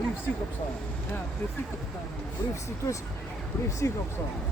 При всіх обставинах. Да, при всіх обставинах. При всіх, тобто, при всіх обставинах.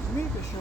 Розумієте, що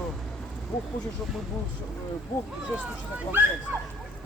Бог хоче, щоб ми був, е, Бог вже стучить на вам серце.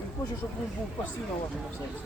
Він хоче, щоб він був постійно в вашому серці.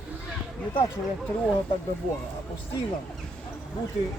Не так, що як тривога так до Бога, а постійно бути е,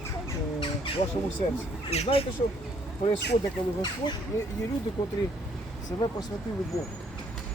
в вашому серці. І знаєте, що відбувається, коли Господь, є, є люди, котрі себе посвятили Богу.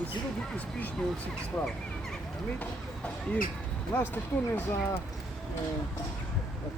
І ці люди успішні у всіх справах. І нас ніхто не за. Е,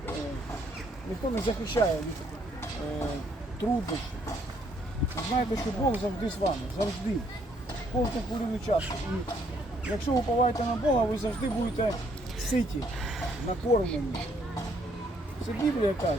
е, ніхто не захищає від е, труднощів. Знаєте, що Бог завжди з вами, завжди. Кожну хвилину часу. І якщо ви уповаєте на Бога, ви завжди будете ситі, накормлені. Це Біблія каже.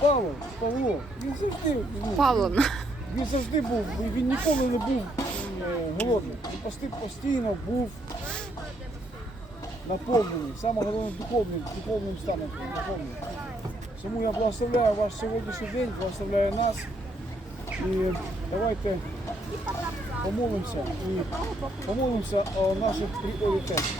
Павло, Павло, він завжди, ну, Павловна. він завжди був, він- він ніколи не був голодним. Він постійно був наповнений, саме головне духовним, духовним станом наповнений. Тому я благословляю ваш сьогоднішній день, благословляю нас. І давайте помолимося і помолимося о наших пріоритетах.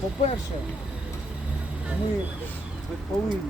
По-перше, ми повинні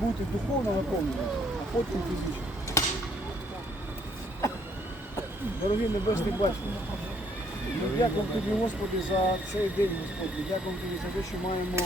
бути духовно наповненими, а потім фізично. Дорогі небесні батько, дякуємо тобі, Господи, за цей день, Господь. Ми Дякуємо тобі за те, що маємо,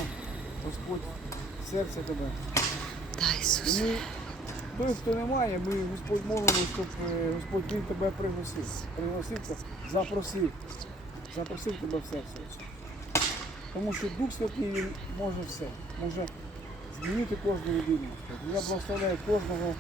Господь, серце тебе. Да, Ісус. ми, той, хто не має, ми, Господь, молимо, щоб е, Господь Він тебе пригласив. Пригласив, це, запросив. Запросив тебе в серце. Тому що Дух Святий він може все. Може змінити кожну людину. Господь. Я благословляю кожного,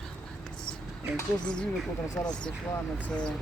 е, кожну людину, яка зараз прийшла на це е,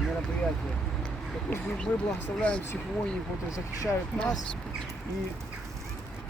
мероприятие. Також ми- благословляємо всіх воїнів, які захищають нас. І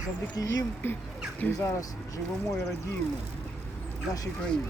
завдяки їм ми зараз живемо і радіємо в нашій країні.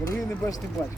Дорогий Небесний Батько,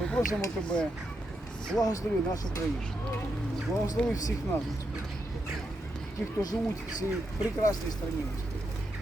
ми просимо тебе, благослови нашу країну, благослови всіх нас, ті, хто живуть в цій прекрасній країні.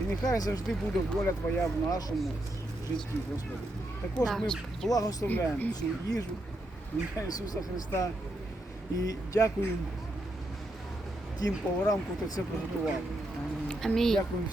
І нехай завжди буде воля Твоя в нашому житті, Господи. Також ми благословляємо цю їжу ім'я Ісуса Христа і дякую тим поварам, хто це приготував. Амінь. Дякуємо